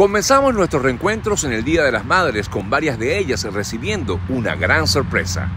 Comenzamos nuestros reencuentros en el Día de las Madres con varias de ellas recibiendo una gran sorpresa.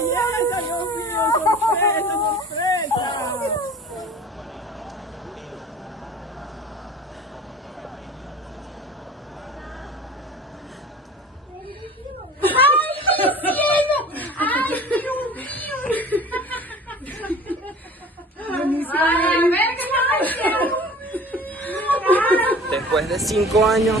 Después de cinco años,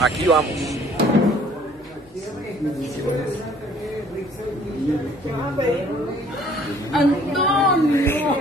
aquí vamos. Antonio.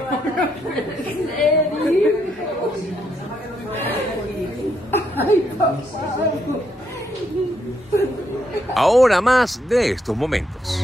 Ahora más de estos momentos.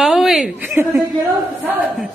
Vas a oír. Pero te quiero abrazar.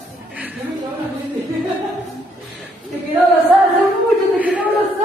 Te quiero abrazar, te amo mucho, te quiero abrazar.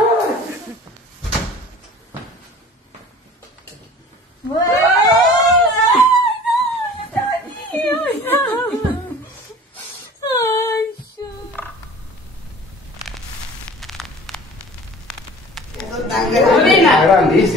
Sobrina,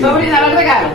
sobrina, lo regalo.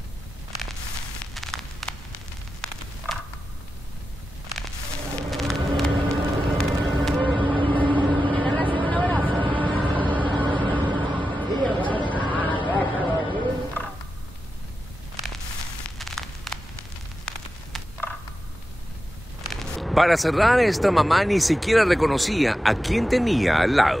Para cerrar, esta mamá ni siquiera reconocía a quién tenía al lado.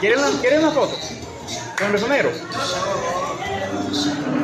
¿Quieren una, ¿quieren una foto? ¿Con el mesonero?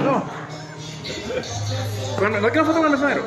No. ¿Con el- ¿No quieren foto con el mesonero?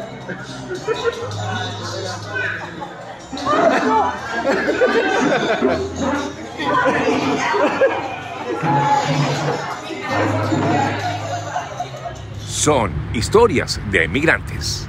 Son historias de emigrantes.